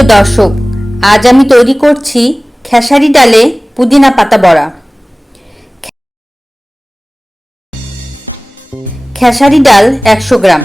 প্রিয় দর্শক, আজ আমি তৈরি করছি খেসারি ডালে পুদিনা পাতা বড়া। খেসারি ডাল একশো গ্রাম,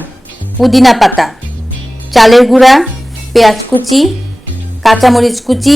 পুদিনা পাতা, চালের গুঁড়া, পেঁয়াজ কুচি, কাঁচামরিচ কুচি,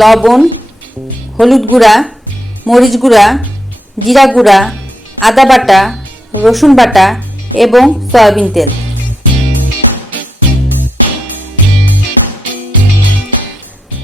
লবণ, হলুদ গুঁড়া, মরিচ গুঁড়া, জিরা গুঁড়া, আদা বাটা, রসুন বাটা এবং সয়াবিন তেল।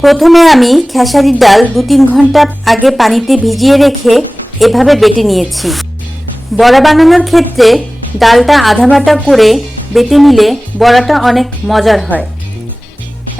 প্রথমে আমি খেসারির ডাল দু তিন ঘণ্টা আগে পানিতে ভিজিয়ে রেখে এভাবে বেটে নিয়েছি। বড়া বানানোর ক্ষেত্রে ডালটা আধা বাটা করে বেটে নিলে বড়াটা অনেক মজার হয়।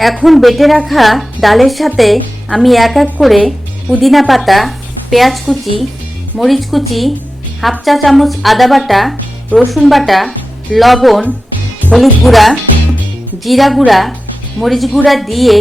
এখন বেটে রাখা ডালের সাথে আমি এক এক করে পুদিনা পাতা, পেঁয়াজ কুচি, মরিচ কুচি, হাফ চা চামচ আদা বাটা, রসুন বাটা, লবণ, হলুদ গুঁড়া, জিরা গুঁড়া, মরিচ গুঁড়া দিয়ে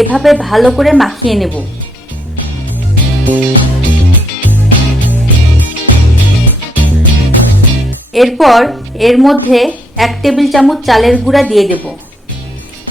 এভাবে ভালো করে মাখিয়ে নেব। এরপর এর মধ্যে এক টেবিল চামচ চালের গুঁড়া দিয়ে দেব।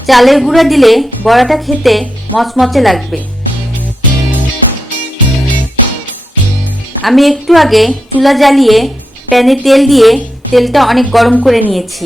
চালের গুঁড়া দিলে বড়াটা খেতে মচমচে লাগবে। আমি একটু আগে চুলা জ্বালিয়ে প্যানে তেল দিয়ে তেলটা অনেক গরম করে নিয়েছি।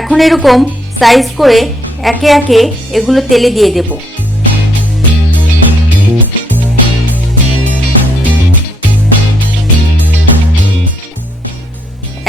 এখন এরকম সাইজ করে একে একে এগুলো তেলে দিয়ে দেব।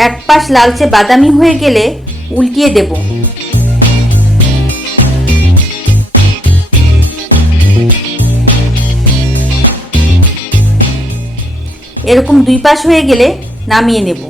এক পাশ লালচে বাদামি হয়ে গেলে উল্টিয়ে দেব। এরকম দুই পাশ হয়ে গেলে নামিয়ে নেব।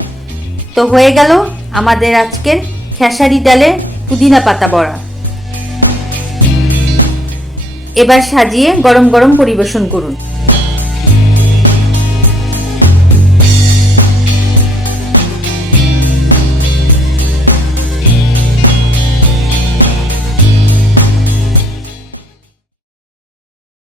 তো হয়ে গেল আমাদের আজকের খেসারি ডালের পুদিনা পাতা বড়া। এবার সাজিয়ে গরম গরম পরিবেশন করুন।